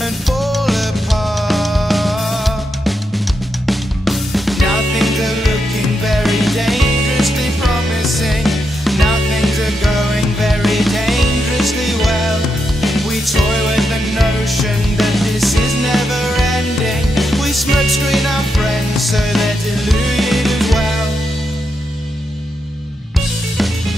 and for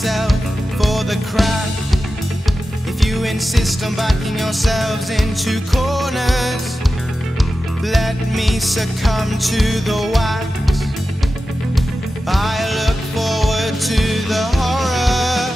for the crash. If you insist on backing yourselves into corners, let me succumb to the wax. I look forward to the horror.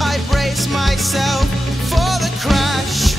I brace myself for the crash.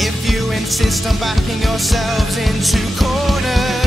If you insist on backing yourselves into corners.